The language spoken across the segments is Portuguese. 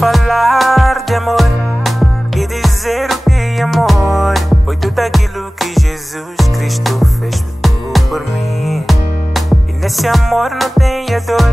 falar de amor e dizer o que é amor foi tudo aquilo que Jesus Cristo fez por mim. E nesse amor não tem dor,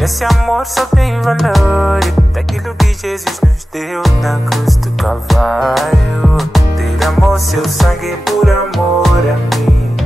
nesse amor só tem valor daquilo que Jesus nos deu na cruz do Calvário. Derramou seu sangue por amor a mim.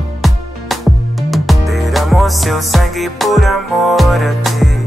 Derramou seu sangue por amor a ti.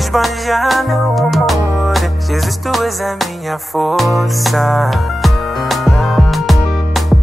Esbanjar meu amor. Jesus, tu és a minha força.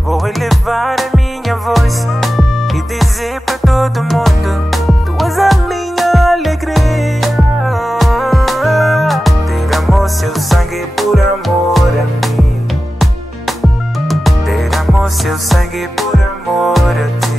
Vou elevar a minha voz e dizer para todo mundo: Tu és a minha alegria. Derramou seu sangue por amor a mim. Derramou seu sangue por amor a ti.